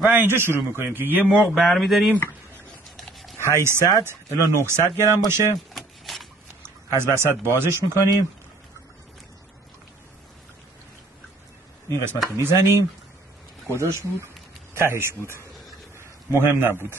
و اینجا شروع می‌کنیم که یه مرغ برمیداریم. 800 الا 900 گرم باشه. از وسط بازش می‌کنیم. این قسمت رو می‌زنیم. کجاش بود؟ تهش بود. مهم نبود.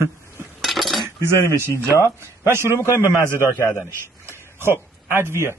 میذاریمش اینجا و شروع می‌کنیم به مزهدار کردنش. خب ادویه.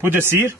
پودر سیر؟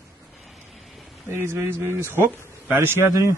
بریز بریز بریز. خب برش گردونیم.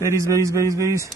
بریز بریز بریز بریز.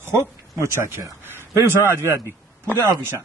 خب متشکرم. بریم سراغ ادویه ادوی پودر آویشن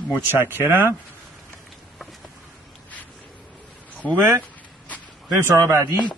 متشکرم. خوبه؟ بریم سراغ بعدی.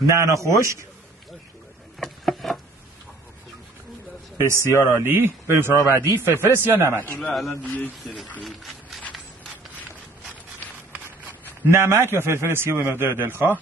نعنا خشک. بسیار عالی. بریم سراغ بعدی. فلفل سیاه نمک الان دیگه یک گرفته نمک و فلفل سیاه به مقدار دلخواه.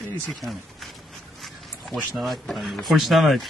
بریزی کمه. خوش نمک. خوش نمک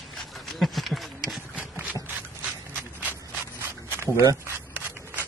خوبه؟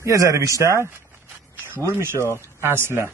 یه ذره بیشتر. شور میشه. اصلا.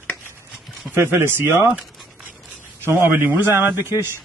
فلفل سیاه. شما آب لیمو رو زحمت بکش.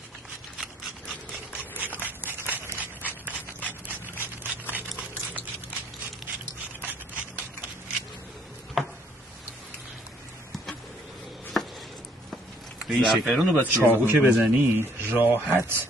به این شکل. چاقو که بزنی راحت.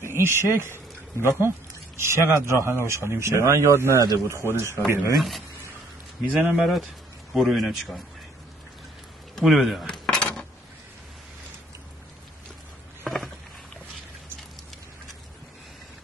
به این شکل. نگاه کن. چقدر راحت آشغالی میشه. به من یاد نده بود خودش ببین. می‌زنم برات. برو ببینم چیکار می‌کنی. اونو بده من.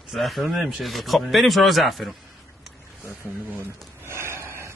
زعفرون نمیشه. خب؟ بریم سراغ زعفرون.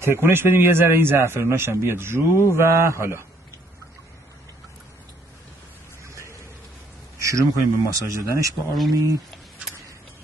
تکونش بدیم یه ذره این زعفروناش هم بیاد رو و حالا. شروع می‌کنیم به ماساژ دادنش با آرومی.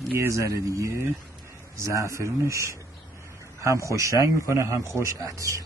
یه ذره دیگه زعفرونش هم خوش رنگ می‌کنه هم خوش عطر.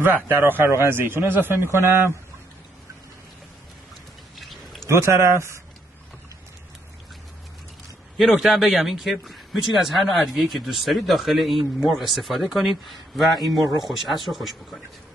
و در آخر روغن زیتون اضافه می‌کنم. دو طرف. یه نکته هم بگم این که می‌تونید از هر نوع ادویه‌ای که دوست دارید داخل این مرغ استفاده کنید و این مرغ رو خوش رو خوش بکنید.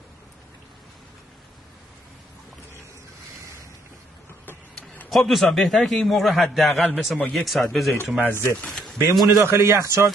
خب دوستان بهتره که این مرغ رو حداقل مثل ما یک ساعت بذارید تو مزه بمونه داخل یخچال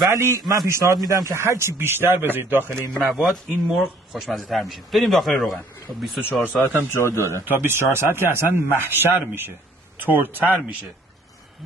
ولی من پیشنهاد میدم که هرچی بیشتر بذارید داخل این مواد این مرغ خوشمزه تر میشه. بریم داخل روغن. تا 24 ساعت هم جا داره. تا 24 ساعت که اصلا محشر میشه ترتر میشه.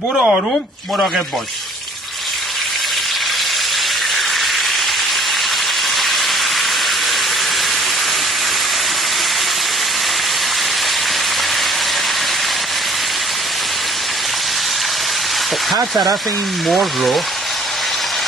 برو آروم مراقب باش. هر طرف این مرغ رو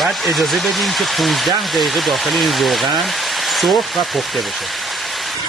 بعد اجازه بدیم که 15 دقیقه داخل این روغن سرخ و پخته بشه.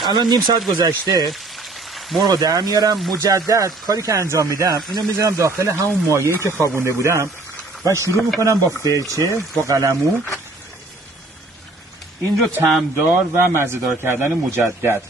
الان نیم ساعت گذشته. مرغ رو در میارم. مجدد کاری که انجام میدم اینو می‌ذارم داخل همون مایعی که خوابونده بودم و شروع می‌کنم با فرچه با قلمو. این رو تمدار و مزهدار کردن مجدد.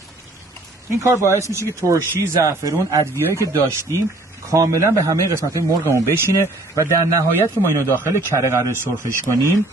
این کار باعث میشه که ترشی زعفرون ادویه‌ای که داشتیم کاملا به همه قسمت مرغمون بشینه و در نهایت که ما اینو داخل کره قرار سرخش کنیم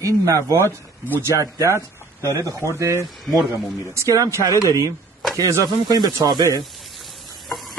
این مواد مجدد داره به خورد مرغمون میره. 20 گرم کره داریم که اضافه می‌کنیم به تابه.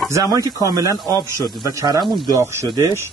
زمانی که کاملا آب شد و کرمون داغ شدش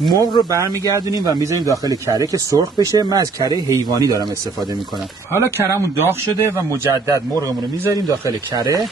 مرغ رو برمیگردونیم و می‌ذاریم داخل کره که سرخ بشه. من از کره حیوانی دارم استفاده می‌کنم. حالا کرمون داغ شده و مجدد مرغمون رو می‌ذاریم داخل کره.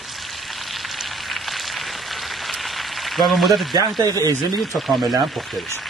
و به مدت ده دقیقه اجازه میدیم تا کاملا پخته بشه.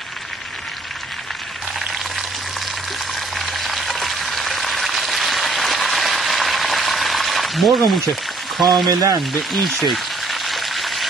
مرغمون که کاملا به این شکل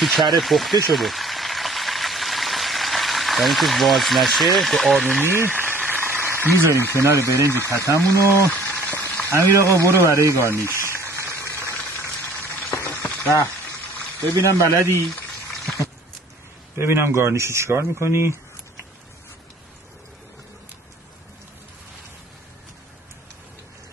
تو کره پخته شده. برای اینکه واز نشه به آرومی می‌ذاریم کنار برنج کتمون رو. امیر آقا برو برای گارنیش. به. ببینم بلدی؟ ببینم گارنیش رو چیکار می‌کنی.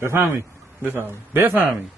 بفهمی. بفهم بفهمی.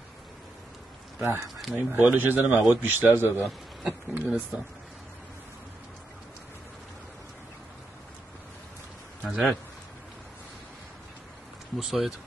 به من این بالش ذره مواد بیشتر زدم می‌دونستم. نظرت؟ مساعد.